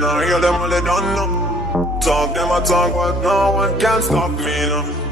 man, I hear them all they done know. Talk them a talk, but no one can stop me now.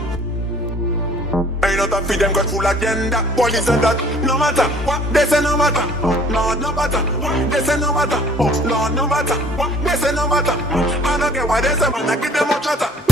Ain't not a feed them got full agenda. Police and that, no matter what they say, no matter. Oh, Lord, no matter what they say, no matter. Oh, Lord, no matter what they say, no matter. I don't care what they say, man, I give them a chatter.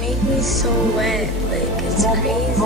Make me so wet, like it's crazy.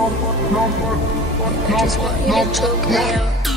I just want you to choke me out.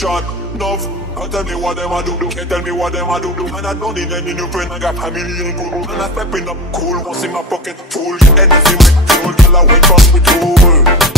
Chat enough. Can't tell me what them a do. Can't tell me what them a do. And I don't need any new friend. I got a million good. And I stepping up cool. What's in my pocket full? Anything with full. Till I went from with tool.